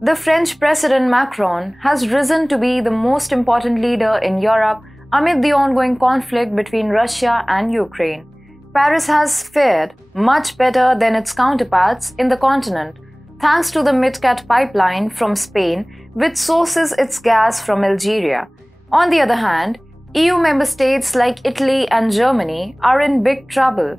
the French President Macron has risen to be the most important leader in Europe amid the ongoing conflict between Russia and Ukraine. Paris has fared much better than its counterparts in the continent, thanks to the MidCat pipeline from Spain, which sources its gas from Algeria. On the other hand, EU member states like Italy and Germany are in big trouble.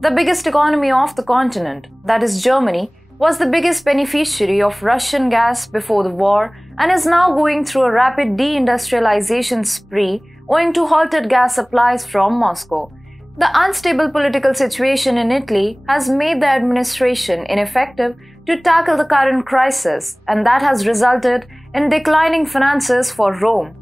The biggest economy of the continent, that is Germany, was the biggest beneficiary of Russian gas before the war and is now going through a rapid deindustrialization spree owing to halted gas supplies from Moscow. The unstable political situation in Italy has made the administration ineffective to tackle the current crisis, and that has resulted in declining finances for Rome.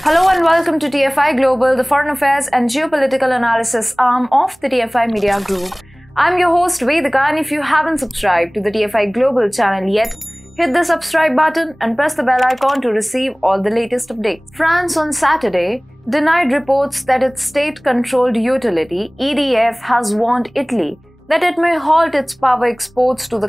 Hello and welcome to TFI Global, the foreign affairs and geopolitical analysis arm of the TFI Media Group. I'm your host Vedika, and if you haven't subscribed to the TFI Global channel yet, hit the subscribe button and press the bell icon to receive all the latest updates. France on Saturday denied reports that its state controlled utility, EDF, has warned Italy that it may halt its power exports to the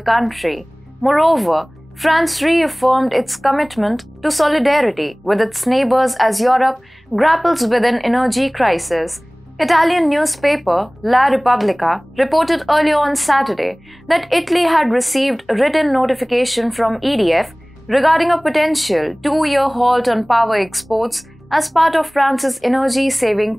country. Moreover, France reaffirmed its commitment to solidarity with its neighbors as Europe grapples with an energy crisis. Italian newspaper La Repubblica reported earlier on Saturday that Italy had received written notification from EDF regarding a potential two year halt on power exports as part of France's energy saving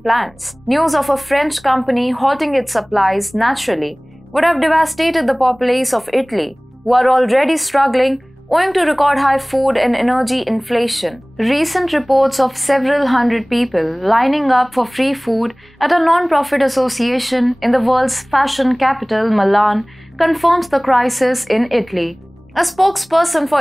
plans. News of a French company halting its supplies naturally would have devastated the populace of Italy, who are already struggling owing to record high food and energy inflation. Recent reports of several hundred people lining up for free food at a non-profit association in the world's fashion capital, Milan, confirms the crisis in Italy. A spokesperson for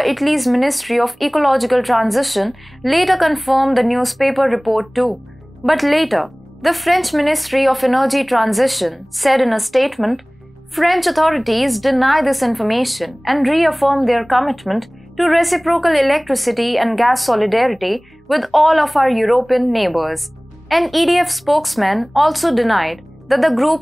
Italy's Ministry of Ecological Transition later confirmed the newspaper report too. But later, the French Ministry of Energy Transition said in a statement French authorities deny this information and reaffirm their commitment to reciprocal electricity and gas solidarity with all of our European neighbors. An EDF spokesman also denied that the group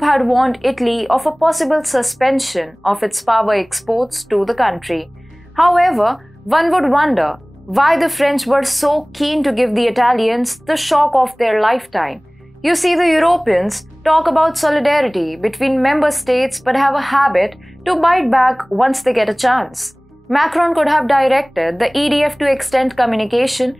had warned Italy of a possible suspension of its power exports to the country. However, one would wonder why the French were so keen to give the Italians the shock of their lifetime. You see, the Europeans talk about solidarity between member states but have a habit to bite back once they get a chance. Macron could have directed the EDF to extend communication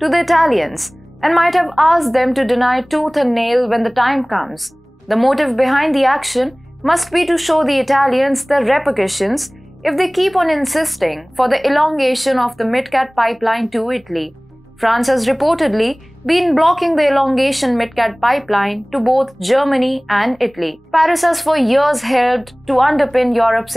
to the Italians and might have asked them to deny tooth and nail when the time comes. The motive behind the action must be to show the Italians the repercussions if they keep on insisting for the elongation of the MidCat pipeline to Italy. France has reportedly been blocking the elongation MidCat pipeline to both Germany and Italy. Paris has for years helped to underpin Europe's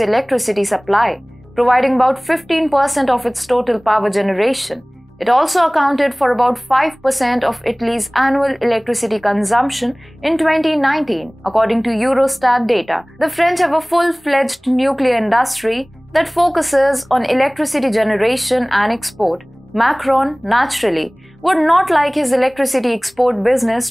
electricity supply, providing about 15% of its total power generation. It also accounted for about 5% of Italy's annual electricity consumption in 2019, according to Eurostat data. The French have a full fledged nuclear industry that focuses on electricity generation and export. Macron, naturally, would not like his electricity export business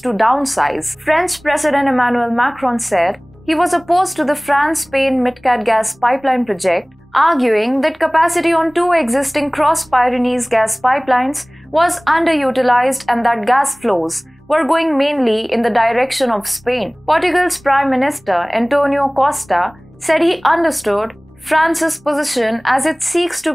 to downsize. French President Emmanuel Macron said he was opposed to the France Spain MidCat gas pipeline project arguing that capacity on two existing cross Pyrenees gas pipelines was underutilized and that gas flows were going mainly in the direction of Spain. Portugal's Prime Minister Antonio Costa said he understood France's position as it seeks to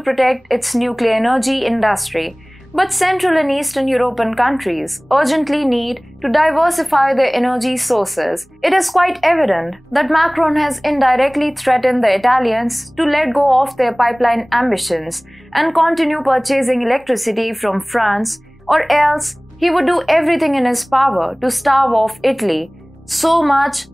protect its nuclear energy industry but Central and Eastern European countries urgently need to diversify their energy sources. It is quite evident that Macron has indirectly threatened the Italians to let go of their pipeline ambitions and continue purchasing electricity from France, or else he would do everything in his power to starve off Italy. So much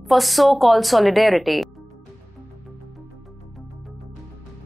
for so called solidarity.